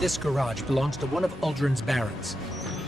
This garage belongs to one of Uldren's barons,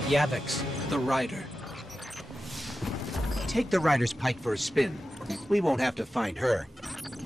Yaviks, the Rider. Take the Rider's pike for a spin. We won't have to find her.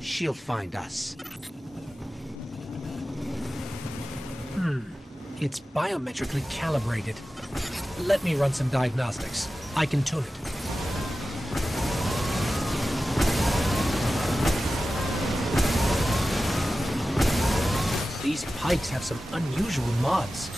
She'll find us. Hmm. It's biometrically calibrated. Let me run some diagnostics. I can tune it. These pikes have some unusual mods.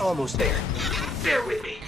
Almost there. Bear with me.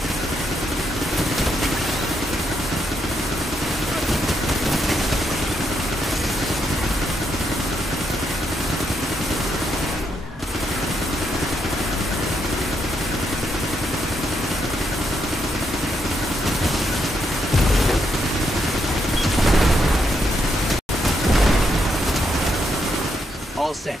All set.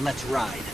Let's ride.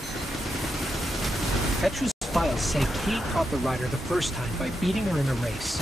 Petra's files say Cayde caught the rider the first time by beating her in a race.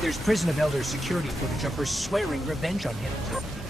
There's Prison of Elders security footage of her swearing revenge on him.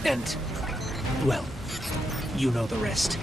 And, well, you know the rest.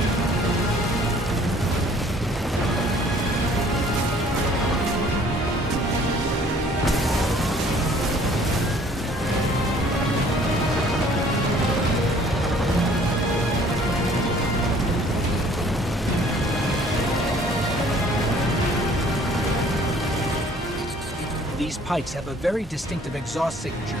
These pikes have a very distinctive exhaust signature.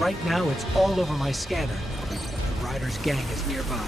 Right now, it's all over my scanner. The rider's gang is nearby.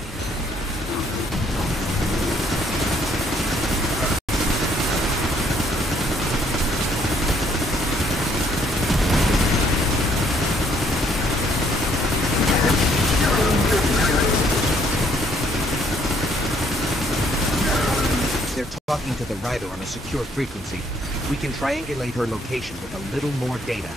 To the Rider on a secure frequency. We can triangulate her location with a little more data.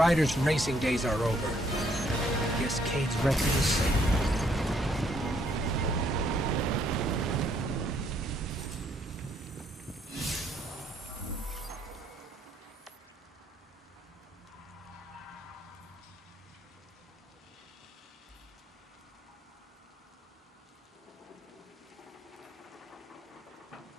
Rider's racing days are over. I Guess Cayde's record is safe.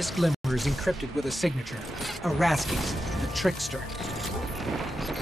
This glimmer is encrypted with a signature. Araskes, the trickster.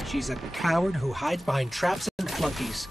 She's a coward who hides behind traps and flunkies.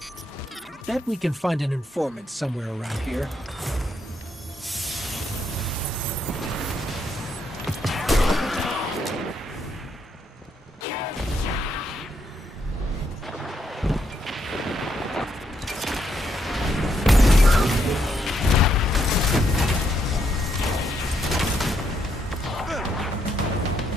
Bet we can find an informant somewhere around here.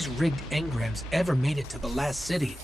These rigged engrams ever made it to the last city,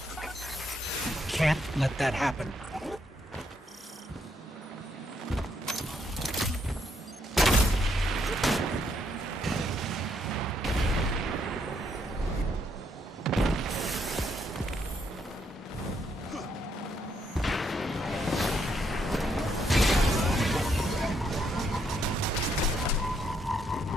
can't let that happen.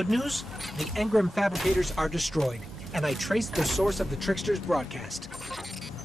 Good news? The Engram fabricators are destroyed, and I traced the source of the trickster's broadcast.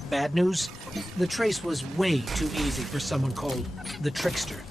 Bad news? The trace was way too easy for someone called the trickster.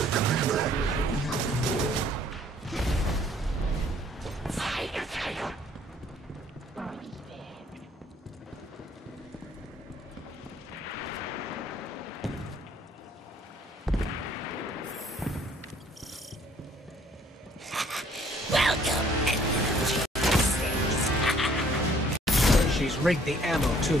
Rigged the ammo, too.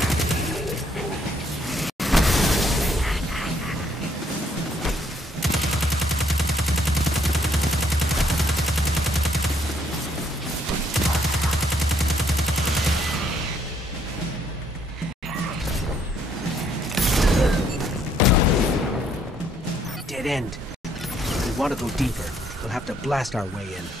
End. If we want to go deeper, we'll have to blast our way in.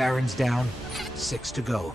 Barons down, six to go.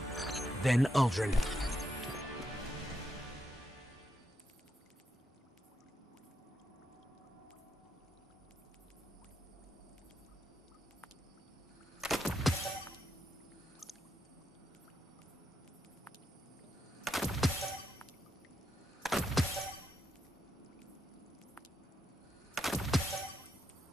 Then Uldren.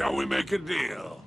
Shall we make a deal?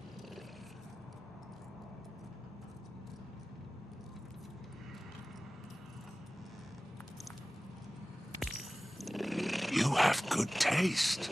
You have good taste.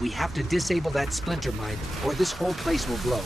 We have to disable that splinter mine, or this whole place will blow.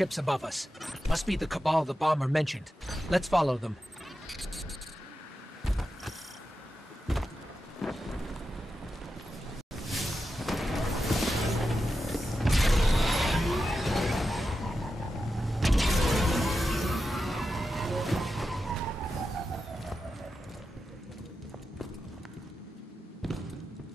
Ships above us. Must be the Cabal the bomber mentioned. Let's follow them.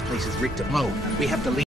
This place is rigged to blow. We have to leave.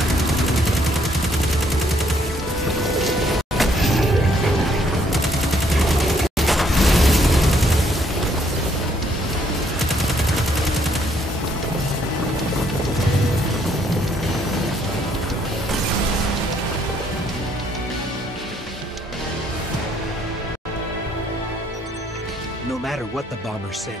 What the bomber said,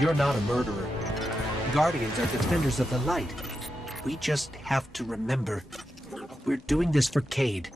you're not a murderer. Guardians are defenders of the light. We just have to remember, we're doing this for Cayde.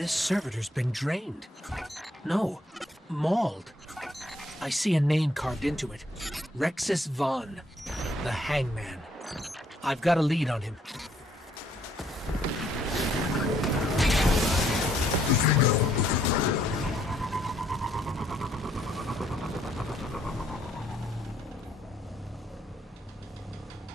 This servitor's been drained. No, mauled. I see a name carved into it. Reksis Vahn, the hangman. I've got a lead on him.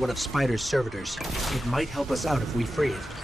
One of Spider's servitors. It might help us out if we free it.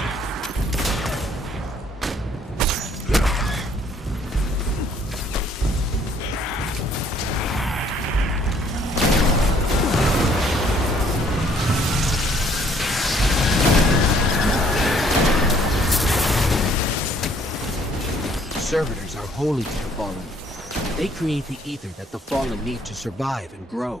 Holy to the Fallen. They create the ether that the Fallen need to survive and grow.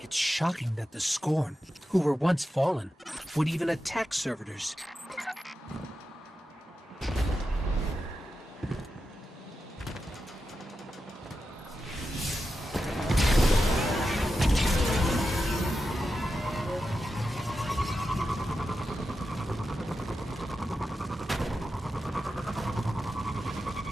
It's shocking that the Scorn, who were once fallen, would even attack servitors.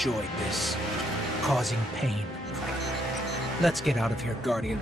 Enjoyed this. Causing pain. Let's get out of here, Guardian.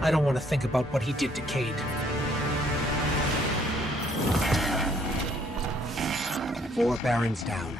I don't want to think about what he did to Cayde. Four barons down.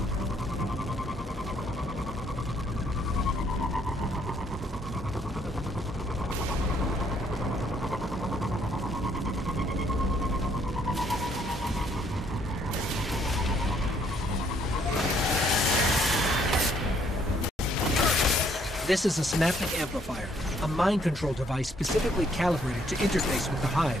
This is a Synaptic Amplifier, a mind control device specifically calibrated to interface with the Hive.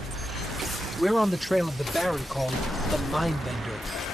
We're on the trail of the Baron called the Mindbender.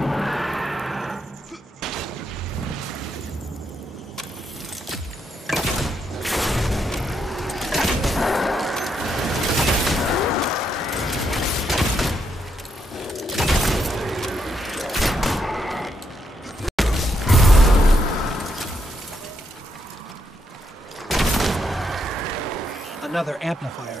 Another amplifier.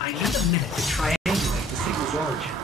I need a minute to triangulate the signal's origin.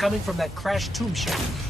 Coming from that crashed tomb ship.